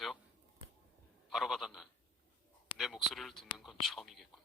여보세요? 바로 받았네. 내 목소리를 듣는 건 처음이겠군.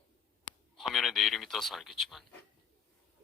화면에 내 이름이 떠서 알겠지만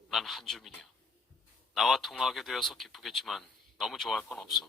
난 한주민이야. 나와 통화하게 되어서 기쁘겠지만 너무 좋아할 건 없어.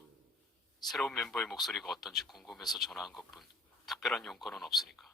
새로운 멤버의 목소리가 어떤지 궁금해서 전화한 것뿐 특별한 용건은 없으니까.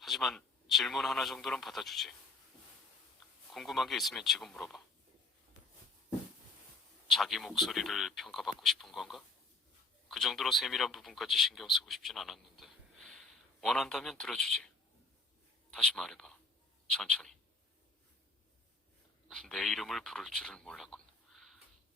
하지만 질문 하나 정도는 받아주지. 궁금한 게 있으면 지금 물어봐. 자기 목소리를 평가받고 싶은 건가? 그 정도로 세밀한 부분까지 신경 쓰고 싶진 않았는데 원한다면 들어주지. 다시 말해봐. 천천히. 내 이름을 부를 줄은 몰랐군.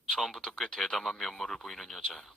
처음부터 꽤 대담한 면모를 보이는 여자야.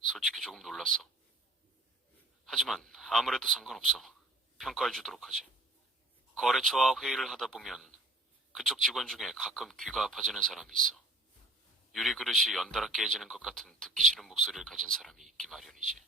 솔직히 조금 놀랐어. 하지만 아무래도 상관없어. 평가해 주도록 하지. 거래처와 회의를 하다 보면 그쪽 직원 중에 가끔 귀가 아파지는 사람이 있어. 유리 그릇이 연달아 깨지는 것 같은 듣기 싫은 목소리를 가진 사람이 있기 마련이지.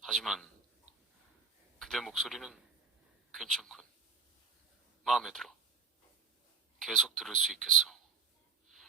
하지만 그대 목소리는 괜찮군. 마음에 들어. 계속 들을 수 있겠어.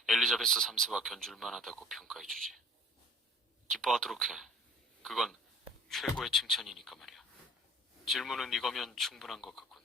엘리자베스 3세와 견줄만 하다고 평가해주지. 기뻐하도록 해. 그건 최고의 칭찬이니까 말이야. 질문은 이거면 충분한 것 같군.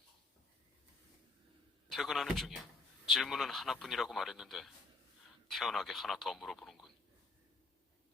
퇴근하는 중이야. 질문은 하나뿐이라고 말했는데 태연하게 하나 더 물어보는군.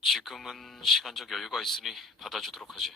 지금은 시간적 여유가 있으니 받아주도록 하지.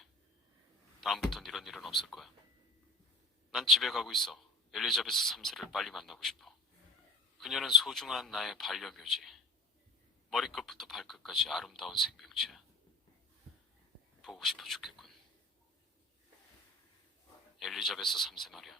다음부턴 이런 일은 없을 거야. 난 집에 가고 있어. 엘리자베스 3세를 빨리 만나고 싶어. 그녀는 소중한 나의 반려묘지. 머리끝부터 발끝까지 아름다운 생명체야. 보고 싶어 죽겠군. 엘리자베스 3세 말이야.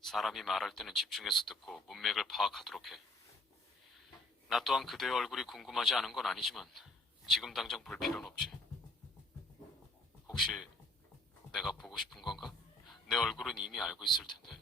사람이 말할 때는 집중해서 듣고 문맥을 파악하도록 해. 나 또한 그대의 얼굴이 궁금하지 않은 건 아니지만 지금 당장 볼 필요는 없지. 혹시 내가 보고 싶은 건가? 내 얼굴은 이미 알고 있을 텐데.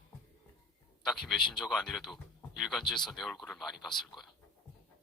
딱히 메신저가 아니래도 일간지에서 내 얼굴을 많이 봤을 거야.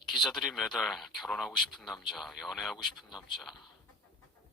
기자들이 매달 결혼하고 싶은 남자, 연애하고 싶은 남자,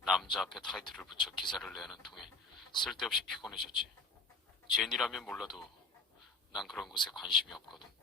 남자 앞에 타이틀을 붙여 기사를 내는 통에 쓸데없이 피곤해졌지. 제니라면 몰라도 난 그런 곳에 관심이 없거든.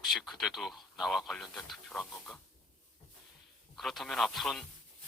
혹시 그대도 나와 관련된 투표를 한 건가? 그렇다면 앞으로는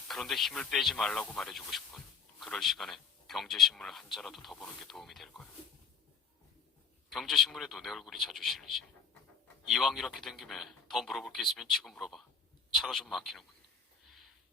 그런데 힘을 빼지 말라고 말해주고 싶군. 그럴 시간에 경제신문을 한 자라도 더 보는 게 도움이 될 거야. 경제신문에도 내 얼굴이 자주 실리지. 이왕 이렇게 된 김에 더 물어볼 게 있으면 지금 물어봐. 차가 좀 막히는군.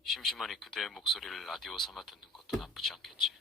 심심하니 그대의 목소리를 라디오 삼아 듣는 것도 나쁘지 않겠지.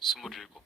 스물일곱.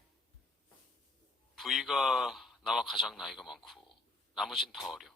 부이가 나와 가장 나이가 많고 나머진 다 어려.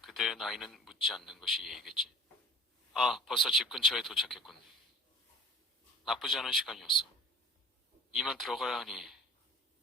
그대의 나이는 묻지 않는 것이 예의겠지. 아, 벌써 집 근처에 도착했군. 나쁘지 않은 시간이었어. 이만 들어가야 하니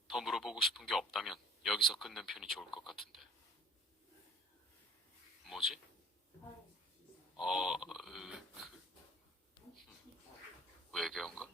더 물어보고 싶은 게 없다면 여기서 끊는 편이 좋을 것 같은데. 뭐지? 어, 으, 그, 음, 외계어인가?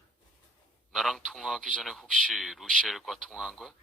나랑 통화하기 전에 혹시 루시엘과 통화한 거야?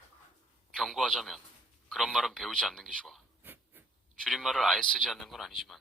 경고하자면 그런 말은 배우지 않는 게 좋아. 줄임말을 아예 쓰지 않는 건 아니지만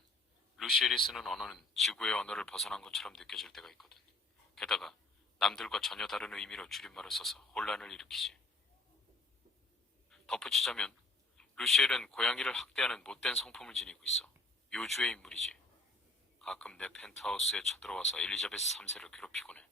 루시엘이 쓰는 언어는 지구의 언어를 벗어난 것처럼 느껴질 때가 있거든. 게다가 남들과 전혀 다른 의미로 줄임말을 써서 혼란을 일으키지. 덧붙이자면 루시엘은 고양이를 학대하는 못된 성품을 지니고 있어. 요주의 인물이지. 가끔 내 펜트하우스에 쳐들어와서 엘리자베스 3세를 괴롭히곤 해.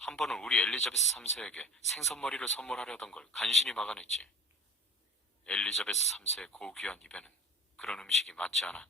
한 번은 우리 엘리자베스 3세에게 생선머리를 선물하려던 걸 간신히 막아냈지. 엘리자베스 3세의 고귀한 입에는 그런 음식이 맞지 않아.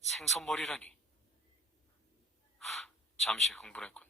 생선머리라니. 하, 잠시 흥분했군.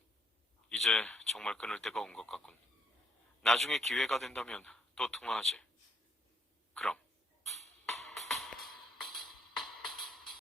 이제 정말 끊을 때가 온 것 같군. 나중에 기회가 된다면 또 통화하지.